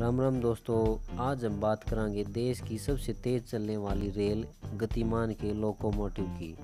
राम राम दोस्तों, आज हम बात करेंगे देश की सबसे तेज चलने वाली रेल गतिमान के लोकोमोटिव की,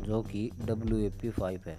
जो कि डब्ल्यू ए पी फाइव है।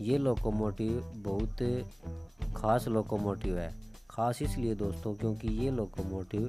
ये लोकोमोटिव बहुत खास लोकोमोटिव है। खास इसलिए दोस्तों, क्योंकि ये locomotive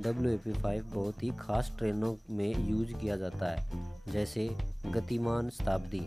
W A P five बहुत ही खास ट्रेनों में यूज़ किया जाता है, जैसे गतिमान शताब्दी।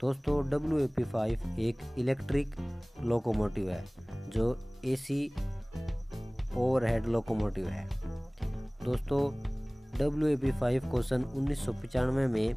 दोस्तों डब्ल्यू ए पी फाइव एक इलेक्ट्रिक लोकोमोटिव है, जो एसी ओवरहेड लोकोमोटिव है। दोस्तों डब्ल्यू ए पी फाइव को सन उन्नीस में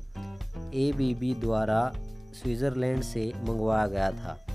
ए बी बी द्वारा स्विट्ज़रलैंड से मंगवाया गया था।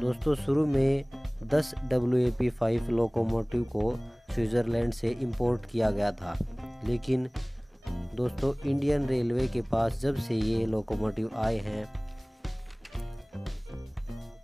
दोस्तों, शुरू में 10 W A P five locomotive को स्विट्ज़रलैंड से इंपोर्ट किया गया था। लेकिन, दोस्तों, इंडियन रेलवे के पास जब से ये लोकोमोटिव आए हैं,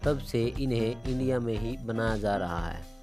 तब से इन्हें इंडिया में ही बनाया जा रहा है।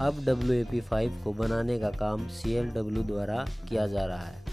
अब डब्ल्यू ए पी फाइव को बनाने का काम डब्ल्यू द्वारा किया जा रहा है।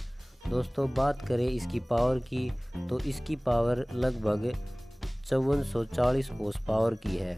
दोस्तों, बात करें इसकी पावर की तो इसकी पावर लगभग चौवन सौ चालीस पोस्ट पावर की है,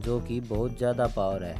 जो कि बहुत ज़्यादा पावर है।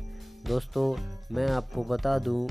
दोस्तों, मैं आपको बता दूँ,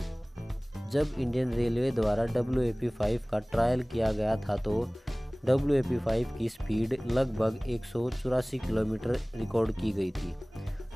जब इंडियन रेलवे द्वारा डब्ल्यू ए पी फाइव का ट्रायल किया गया था तो डब्ल्यू ए पी फाइव की स्पीड लगभग एक सौ चौरासी किलोमीटर रिकॉर्ड की गई थी।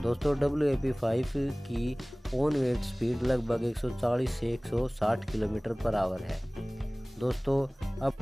दोस्तों डब्ल्यू ए पी फाइव की ऑन वेट स्पीड लगभग 140 से 160 किलोमीटर पर आवर है। दोस्तों, अब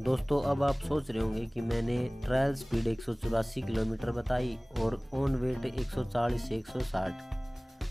दोस्तों, अब आप सोच रहे होंगे कि मैंने ट्रायल स्पीड एक सौ चौरासी किलोमीटर बताई और ऑन वेट 140 से 160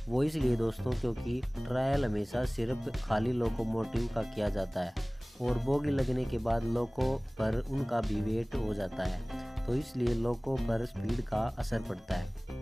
वो इसलिए दोस्तों, क्योंकि ट्रायल हमेशा सिर्फ़ खाली लोकोमोटिव का किया जाता है और बोगी लगने के बाद लोको पर उनका भी वेट हो जाता है। तो इसलिए लोगों पर स्पीड का असर पड़ता है।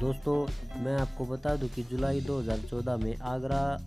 दोस्तों, मैं आपको बता दूँ कि जुलाई 2014 में आगरा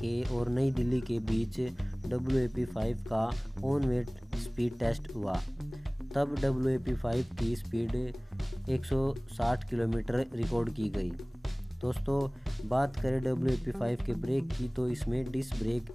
के और नई दिल्ली के बीच डब्ल्यू ए पी फाइव का ऑन वेट स्पीड टेस्ट हुआ। तब डब्ल्यू ए पी फाइव की स्पीड 160 किलोमीटर रिकॉर्ड की गई। दोस्तों, बात करें डब्ल्यू ए पी फाइव के ब्रेक की तो इसमें डिस्क ब्रेक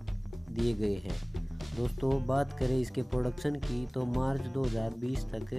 दिए गए हैं। दोस्तों, बात करें इसके प्रोडक्शन की तो मार्च 2020 तक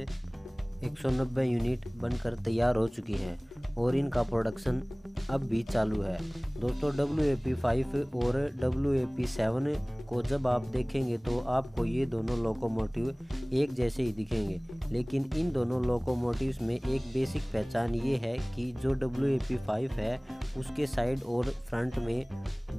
190 यूनिट बनकर तैयार हो चुकी हैं और इनका प्रोडक्शन अब भी चालू है। दोस्तों डब्ल्यू ए पी फाइव और डब्ल्यू ए पी सेवन को जब आप देखेंगे तो आपको ये दोनों लोकोमोटिव एक जैसे ही दिखेंगे। लेकिन इन दोनों लोकोमोटिव्स में एक बेसिक पहचान ये है कि जो डब्ल्यू ए पी फाइव है, उसके साइड और फ्रंट में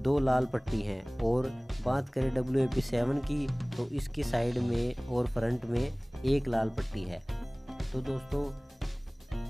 दो लाल पट्टी हैं और बात करें डब्ल्यू ए पी सेवन की तो इसकी साइड में और फ्रंट में एक लाल पट्टी है। तो दोस्तों,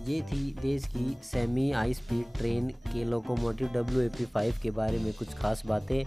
ये थी देश की सेमी हाई स्पीड ट्रेन के locomotive W A P five के बारे में कुछ खास बातें।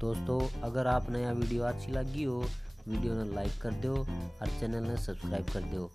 दोस्तों, अगर आप नया वीडियो अच्छी लगी हो, वीडियो ने लाइक कर दो और चैनल ने सब्सक्राइब कर दो।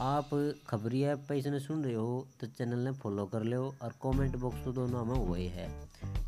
आप खबरी ऐप पर इसने सुन रहे हो तो चैनल ने फॉलो कर लो और कमेंट बॉक्स तो दोनों में हुए है।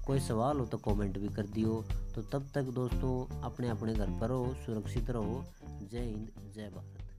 कोई सवाल हो तो कमेंट भी कर दियो। तो तब तक दोस्तों अपने अपने घर पर रहो, सुरक्षित रहो। जय हिंद, जय भारत।